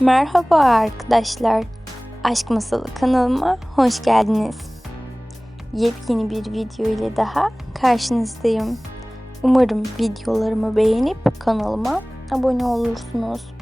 Merhaba arkadaşlar. Aşk Masalı kanalıma hoş geldiniz. Yepyeni bir video ile daha karşınızdayım. Umarım videolarımı beğenip kanalıma abone olursunuz.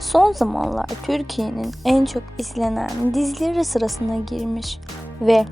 Son zamanlar Türkiye'nin en çok izlenen dizileri sırasına girmiş ve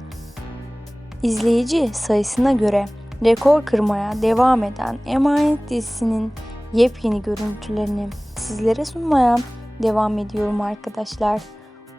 izleyici sayısına göre rekor kırmaya devam eden Emanet dizisinin yepyeni görüntülerini sizlere sunmaya devam ediyorum arkadaşlar.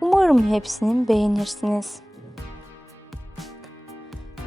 Umarım hepsini beğenirsiniz.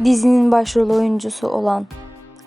Dizinin başrol oyuncusu olan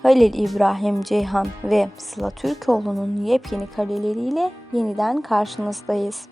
Halil İbrahim Ceyhan ve Sıla Türkoğlu'nun yepyeni kareleriyle yeniden karşınızdayız.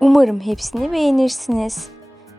Umarım hepsini beğenirsiniz.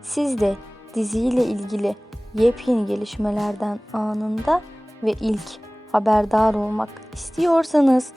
Siz de diziyle ilgili yepyeni gelişmelerden anında ve ilk haberdar olmak istiyorsanız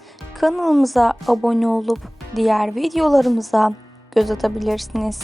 kanalımıza abone olup diğer videolarımıza göz atabilirsiniz.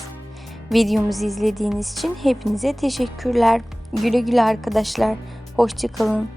Videomuzu izlediğiniz için hepinize teşekkürler. Güle güle arkadaşlar. Hoşçakalın.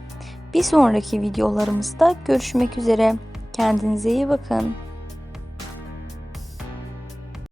Bir sonraki videolarımızda görüşmek üzere. Kendinize iyi bakın.